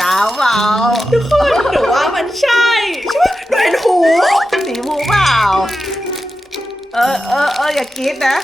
ยาวเปล่าทุกคนหนูว่ามันใช่ใช่ไหมหนูเห็นหู สีมูเปล่า เออเออเอออย่ากรีดนะ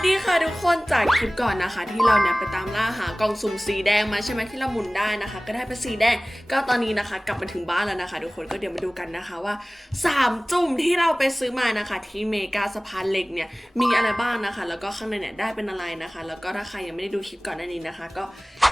สวัสดีค่ะทุกคนจากคลิปก่อนนะคะ ที่เราเนี่ยไปตามล่าหากล่องสุ่มสีแดงมาใช่ไหมที่เราหมุนได้นะคะ ก็ได้เป็นสีแดงก็ตอนนี้นะคะ กลับมาถึงบ้านแล้วนะคะ ทุกคนก็เดี๋ยวมาดูกันนะคะว่า 3 จุ่มที่เราไปซื้อมานะคะ ที่เมกาสะพานเหล็กเนี่ยมีอะไรบ้างนะคะ แล้วก็ข้างในเนี่ยได้เป็นอะไรนะคะ แล้วก็ถ้าใครยังไม่ได้ดูคลิปก่อนหน้านี้นะคะ ก็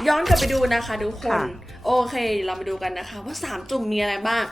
ย้อนกลับไปดูนะคะทุกคนค่ะโอเค เรามาดูกันนะคะ ว่า 3 จุ่มมีอะไรบ้าง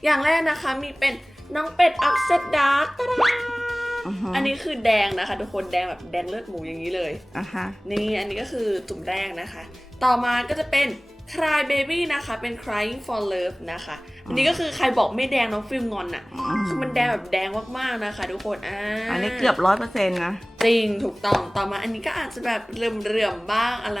อย่างแรกนะคะมีเป็นน้องเป็ดอัพเซตดาร์ตาดา อือฮึอันนี้คือแดงนะคะ ทุกคนแดงแบบแดงเลือดหมูอย่างนี้เลย อะฮะ นี่อันนี้ก็คือจุ่มแรกนะคะ ต่อมาก็จะเป็น Cry Baby นะคะ เป็น Crying for Love นะคะ อันนี้ก็คือใครบอกไม่แดงน้องฟิลงอนอะคือมันแดงแบบแดงมากๆนะคะ ทุกคนอ่าอันนี้เกือบร้อยเปอร์เซ็นต์นะ จริงถูกต้องต่อมาอันนี้ก็อาจจะแบบเรื่อมๆบ้างอะไร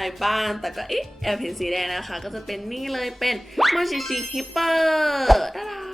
บ้าง แต่ก็เอ๊ะแอบเห็นสีแดงนะคะ ก็จะเป็นนี่เลยเป็นมาชิชิฮิปเปอร์ดาดา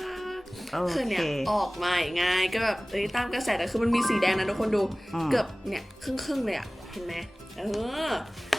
โอ คือเคเนี่ยออกมาอย่างง่ายก็แบบเอ้ยตามกระแสแต่คือมันมีสีแดงนะทุกคนดูอืมเกือบเนี่ยครึ่งครึ่งๆเลยอะเห็นไหมเออ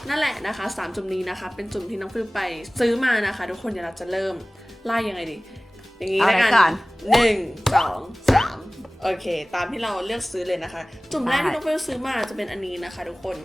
นั่นแหละนะคะสามจุ่มนี้นะคะ เป็นจุ่มที่น้องฟิลไปซื้อมานะคะ ทุกคนเดี๋ยวเราจะเริ่มไล่ยังไงดี อย่างนี้เอาแล้วไหนกันก่อนหนึ่งสองสามโอเค ตามที่เราเลือกซื้อเลยนะคะ จุ่มแรกได้ที่น้องฟิลซื้อมาจะเป็นอันนี้นะคะ ทุกคน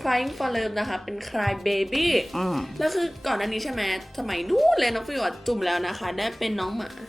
crying for love นะคะ เป็น cry baby อืมแล้วคือก่อนอันนี้ใช่ไหมสมัยนู้นเลยน้องฟิลอะจุ่มแล้วนะคะ ได้เป็นน้องหมาห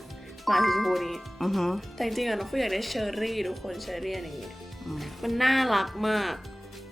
มาสีชมพูนี้ อือฮึแต่จริงๆอะน้องฟิลอยากได้เชอร์รี่ทุกคนเชอร์รี่อะไรอย่างเงี้ยอืมมันน่ารักมาก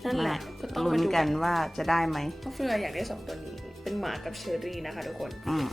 นั่นแหละก็ต้องลุ้มานดูกันว่าจะได้ไหมน้องฟิลอยากได้สองตัวนี้ เป็นหมากับเชอร์รี่นะคะทุกคน อืม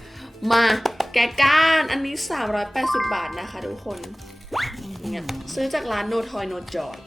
มาแกะก้านอันนี้ 380 บาทนะคะทุกคนเนี่ยซื้อจากร้าน No Toy No Joy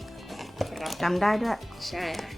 ครับจำได้ด้วย ใช่ค่ะ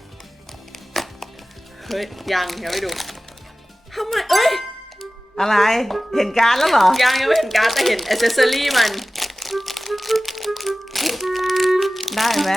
เฮ้ย ยังยังไม่ดูทำไมเอ้ย อะไร เห็นการดแล้วเหรอ ยังยังไม่เห็นการ์ดแต่เห็นอ c เซสซอรี่มัน ได้ไหม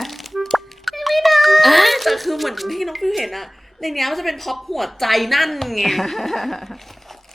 แต่คือเหมือนที่น้องฟิวเห็นอะในเนี้ยมันจะเป็นพ็อปหัวใจนั่นไง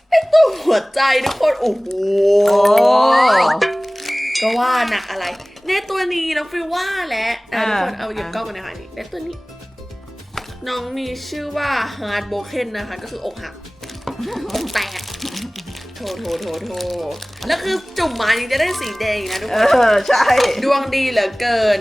ไอตัวหัวใจทุกคน โอ้โห โอ้ก็ว่าหนักอะไร ในตัวนี้น้องฟิวว่าแหละอะอ่าทุกคนเอาหยิบอ่ากล้องกันนะคะนี่ในตัวนี้ น้องมีชื่อว่า Heart Broken นะคะ ก็คืออกหักอกแตก โถโถโถโถแล้วคือจุ่มมายังจะได้สีแดงอีกนะทุกเอคน อใช่ ดวงดีเหลือเกิน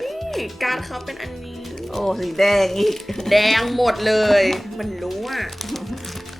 นี่การดเขาเป็นอันนี้ โอ้สีแดงอีกแดงหมดเลย มันรู้อะ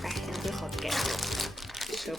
ไปนั่นคือขอแกะชุบ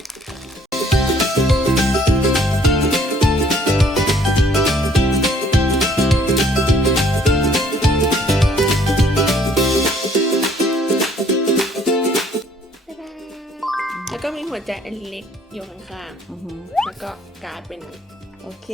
หัวใจอันเล็กอยู่ข้างอือฮึๆแล้วก็การ์ดเป็นอย่างนี้โอเค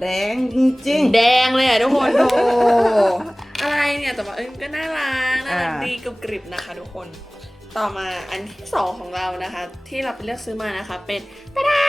แดงจริงแดงเลยอะทุกคน โอ้ อะไรเนี่ย แต่ว่าเอ้ยก็น่ารักน่ารักอ่า ดีกรุบกริบนะคะทุกคน ต่อมาอันที่สองของเรานะคะ ที่เราไปเลือกซื้อมานะคะ เป็นตาดา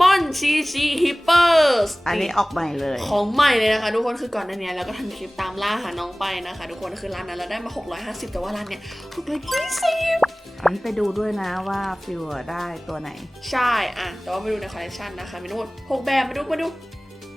มอนชีชีฮิปเปอร์ๆอันนี้ออกใหม่เลย ของใหม่เลยนะคะทุกคนคือก่อนหน้านี้เราก็ทำคลิปตามล่าหาน้องไปนะคะ ทุกคนคือร้านนั้นเราได้มา 650 แต่ว่าร้านเนี้ย620 อันนี้ไปดูด้วยนะว่าฟิวอะได้ตัวไหน ใช่อะแต่ว่ามาดูในคอลเลคชันนะคะมีทั้งหมด6แบบมาดูมาดู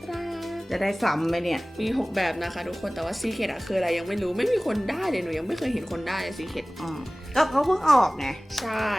ตาดาจะได้ซ้ำไหมเนี่ย มี 6 แบบนะคะ ทุกคนแต่ว่าซีเคดอะคืออะไรยังไม่รู้ไม่มีคนได้เลยหนูยังไม่เคยเห็นคนได้เลยซีเคดอืมก็เขาเพิ่งออกไง ใช่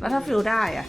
แล้วถ้าฟิวได้อะ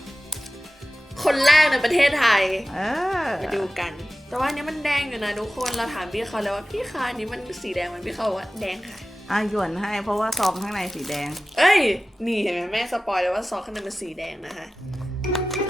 คนแรกในประเทศไทยเออมาดูกัน แต่ว่าอันนี้มันแดงอยู่นะทุกคนเราถามพี่เขาแล้วว่าพี่คะอันนี้มันสีแดงมันพี่เขาบอกว่าแดงค่ะ อะหยวนให้เพราะว่าซองข้างในสีแดง เอ้ย นี่เห็นไหมแม่สปอยเลยว่าซอสข้างในมันสีแดงนะคะ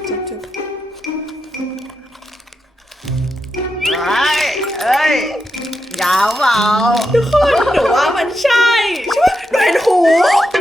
จุ๊บเอ้ยเอ้ยยาวเปล่าๆทุกคนหนูว่ามันใช่ใช่ไหมหนูเห็นหู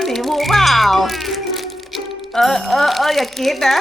สีมูเปล่า เออเออเอออย่ากรีดนะ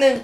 หนึ่ง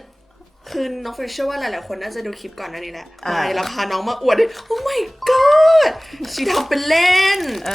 คือน้องเฟรชเชื่อว่าหลายๆคนน่าจะดูคลิปก่อนหน้านี้แหละอ่ามาแล้วพาน้องมาอวดด้วยโอ้ my god ชีทำเป็นเล่นเอ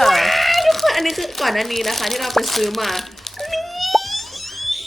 อ ทุกคนอันนี้คือก่อนหน้านี้นะคะ ที่เราไปซื้อมา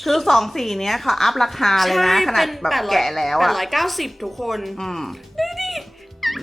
คือสองสีเนี้ยเขาอัพราคาเลยนะ ขนาดแบบแกะแล้วแปอะดร้อยเก้าสิบทุกคน อืมดูดิ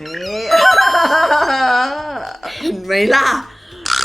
นี่เอไหมล่ะ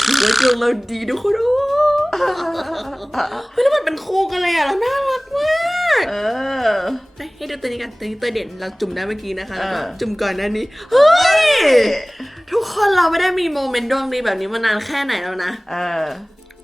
ถือว่าดวงเราดีทุกคนโอ้เฮ้ยแล้วมันเป็นคู่กันเลยอะ แล้วน่ารักมาก เออไปให้ดูตัวนี้กันตัวนี้ตัวเด่นเราจุ่มได้เมื่อกี้นะคะแล้วก็เออ จุ่มก่อนหน้านี้เฮ้ยทุกคนเราไม่ได้มีโมเมนต์ดวงดีแบบนี้มานานแค่ไหนแล้วนะ เออ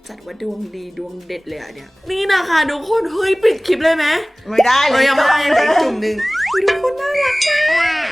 จัดว่าดวงดีดวงเด็ดเลยอะเนี่ย นี่นะคะทุกคนเฮ้ยปิดคลิปเลยไหมไม่ได้เลเอ้ยยยังไม่ได้ยังเหลืออีกจุ่มหนึ่งเฮ้ยทุกคนน่ารักมาก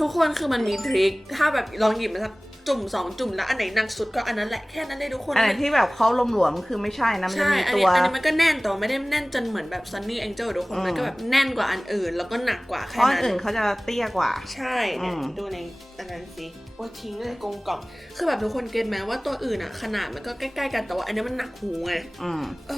ทุกคนคือมันมีทริคถ้าแบบลองหยิบมาสัก จุ่มสองจุ่มแล้วอันไหนหนักสุดก็อันนั้นแหละแค่นั้นเลยทุกคนอันไหนที่แบบเขาหลวมๆคือไม่ใช่นะมันจะใช่มีอันตันี้วอันนี้มันก็แน่นแต่ว่าไม่ได้แน่นจนเหมือนแบบซันนี่แองเจิลทุกคนอืมมันก็แบบแน่นกว่าอันอื่น แล้วก็หนักกว่าเพแค่ราะอันนั้นอื่นเขาจะเตี้ยกว่า ใช่เนี่ยอืมดูในอันนั้นสิว่าทิ้งเลยกงกล่องคือแบบทุกคนเก็ตไหมว่าตัวอื่นอะขนาดมันก็ใกล้ๆกันแต่ว่าอันนี้มันหนักหูไงอืมเอ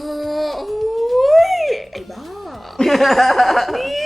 อโอ้ยไอ้บ้านี่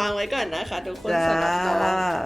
วางไว้ก่อนนะคะทุกคนจ้าสำหรับน้อง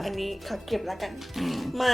อันนี้ขอเก็บแล้วกันอืมมา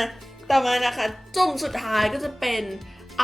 ต่อมานะคะจุ่มสุดท้ายก็จะเป็น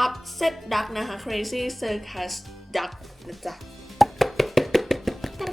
upset duck นะคะ crazy circus duck นะจ๊ะ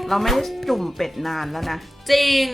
เราไม่ได้จุ่มเป็ดนานแล้วนะ จริง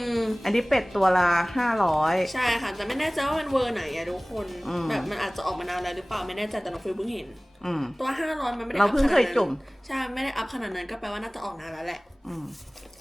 อันนี้เป็ดตัวละห้าร้อยใช่ค่ะ แต่ไม่แน่ใจว่ามันเวอร์ไหนอะทุกคนอืมแบบมันอาจจะออกมานานแล้วหรือเปล่าไม่แน่ใจแต่น้องฟิลเพิ่งเห็นอืมตัว500มันไม่ได้เราอัพเพิ่งขนาดเคยนั้นจุ่มใช่ไม่ได้อัพขนาดนั้นก็แปลว่าน่าจะออกนานแล้วแหละอืม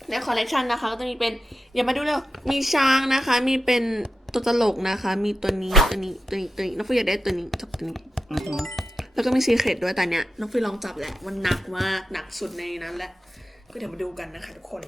ในคอลเลกชันนะคะก็จะมีเป็นอย่ามาดูเร็วมีช้างนะคะมีเป็น ตัวตลกนะคะ มีตัวนี้ตัวนี้ตัวนี้ตัวนี้น้องฟิลอยากได้ตัวนี้จับตัวนี้ อือหือแล้วก็มีซีเครตด้วยแต่เนี้ยน้องฟิลลองจับแหละมันหนักมากหนักสุดในนั้นแหละก็เดี๋ยวมาดูกันนะคะทุกคน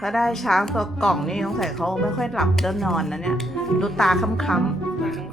ถ้าได้ช้างตัวกล่องนี่ต้องใส่เขาไม่ค่อยหลับเดินนอนนะเนี่ย ดูตาค้ำมาครั้ง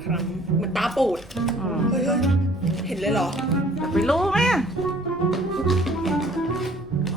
ครั้งๆเหมือนตาปูดๆอืมเฮ้ยเฮ้ยเห็นเลยเหรอ แต่ไปรู้ไหมอะ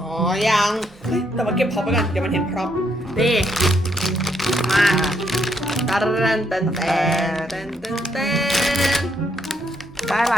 อ๋อ ยัง เฮ้ย แต่ว่าเก็บพร็อพไปก่อนเดี๋ยวมันเห็นพร็อพนี่ มาตาแตนแตนแตนแตนแตนแตนได้อะไร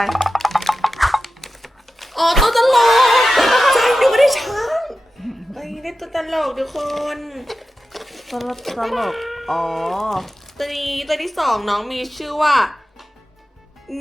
อ๋อตัวตลกตกใจดูไม่ได้ช้างเฮ้ยได้ตัวตลกทุกคนตลกตลกอ๋อ ตัวนี้ตัวที่สองน้องมีชื่อว่า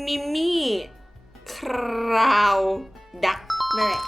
มิมี่คราวดักนั่นแหละ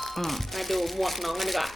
มาดูหมวกน้องกันดีกว่า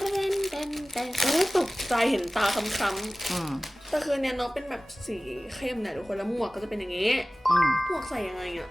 เต้นเต้นเต้นโอ้ยตกใจเห็นตาค้ำอืมๆแต่คือเนี่ยน้องเป็นแบบสีเข้มนะทุกคนแล้วหมวกก็จะเป็นอย่างนี้อืมหมวกใส่ยังไงอะ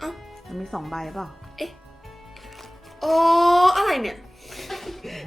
เอ้ามันมีสองใบเปล่าอ๋ออะไรเนี่ย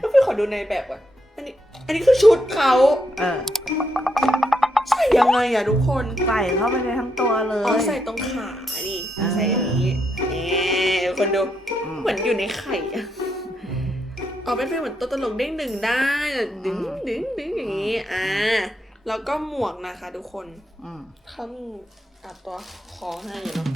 ต้องไปขอดูในแบบก่อนอันนี้ อันนี้คือชุดเขาเออใส่ยังไงอะทุกคน ใส่เข้าไปในทั้งตัวเลอ๋อยใส่ตรงขานี่อ่า ใส่อย่างนี้เอ๊ทุกคนดูอืมเหมือนอยู่ในไข่อะ อ๋อเป็นฟีลเหมือนตัวตลกเด้งดึงได้ดึงอืมดึงดึงอย่างนี้ อ่า แล้วก็หมวกนะคะทุกคนอืมเขามีอัดตัวคอให้อยู่เนาะ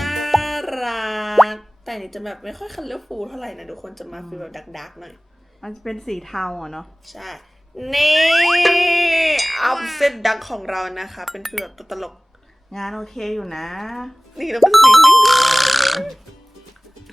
น่ารัก แต่อันนี่จะแบบไม่ค่อยคันเลอร์ฟูลเท่าไหร่นะทุกคนจะมาฟีลแบบดักๆหน่อย มันจะเป็นสีเทาอะเนาะใช่ นี่อัพเซตดักของเรานะคะ เป็นฟีลแบบตัวตลก งานโอเคอยู่นะ นี่เราก็จะมี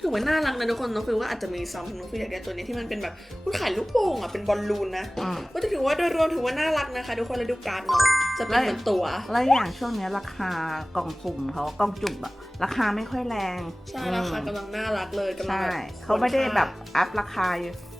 ถือว่าน่ารักนะทุกคนน้องฟิลว่าอาจจะมีซ้ำน้องฟิลอยากได้ตัวนี้ที่มันเป็นแบบอุ้ยขายลูกโป่งอะเป็นบอลลูนนะอืมก็จะถือว่าโดยรวมถือว่าน่ารักนะคะ ทุกคนแล้วดูการ์ดน้องจะเป็นเหมือนตัว แล้วอย่างช่วงเนี้ยราคากล่องสุ่มเขากล่องจุ่มอะราคาไม่ค่อยแรงใช่อืมราคากำลังน่ารักเลยกำลังใช่แบบเขาไม่ได้แบบอัพราคา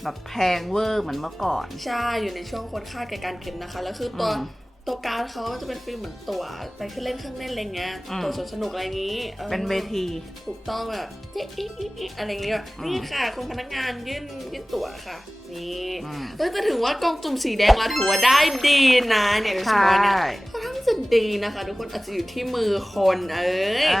แบบแพงเวอร์เหมือนเมื่อก่อน ใช่อยู่ในช่วงคนค่าแก่การเก็บนะคะ แล้วคือตัวอืม ตัวการ์ดเขาจะเป็นฟีลเหมือนตัวไปขึ้นเล่นเครื่องเล่นอะไรเงี้ยอืม ตัวสวนสนุกอะไรอย่างนี้ออเป็นเวที ถูกต้องแบบเจ๊อีอีอีอะไรอย่างเงี้ยแบบอืม นี่ค่ะคุณพนักงานยื่นยื่นตั๋วค่ะ นี่อืมเออแต่ถือว่ากล่องจุ่มสีแดงเราถือว่าได้ดีนะเนี่ยโดยเฉใช่พาะเนี่ยค่อนข้างจะดีนะคะ ทุกคนอาจจะอยู่ที่มือคนเอ้ย เอ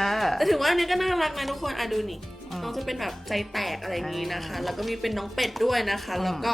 อแต่ถือว่าอันนี้ก็น่ารักนะทุกคนอะดูนี่ อืม น้องจะเป็นแบบใจแตกอะไรอย่างนี้นะคะอ่าแล้วก็มีเป็นน้องเป็ดด้วยนะคะ อืม แล้วก็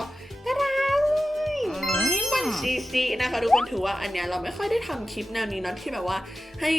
ซีซีนะคะทุกคนถือว่าอันเนี้ยเราไม่ค่อยได้ทำคลิปแนวนี้เนาะที่แบบว่าให้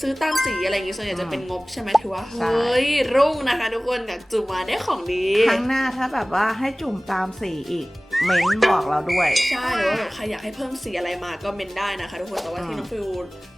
ซื้อตามสีอะไรอย่างงี้ส่วนใหญ่จะเป็นงบใช่ไหมถือว่าใช่เฮ้ย รุ่งนะคะ ทุกคนอยากจุ่มมาได้ของดีครั้งหน้าถ้าแบบว่าให้จุ่มตามสีอีกเม้นบอกเราด้วย ใช่หรือว่าแบบใครอยากให้เพิ่มสีอะไรมาก็เมนได้นะคะ ทุกคนแต่ว่าอืมที่น้องฟิว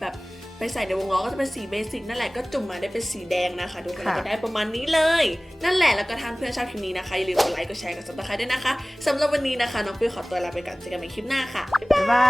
แบบ ไปใส่ในวงล้อก็จะเป็นสีเบสิกนั่นแหละก็จุ่มมาได้เป็นสีแดงนะคะทุกคนค่ะก็ได้ประมาณนี้เลย นั่นแหละแล้วก็ทานเพื่อนชอบคลิปนี้นะคะอย่าลืมกดไลค์กดแชร์กดซับสไครต์ด้วยนะคะสำหรับวันนี้นะคะน้องฟิวขอตัวลาไปก่อนเจอกันใหม่คลิปหน้าค่ะบ๊ายบา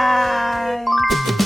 ย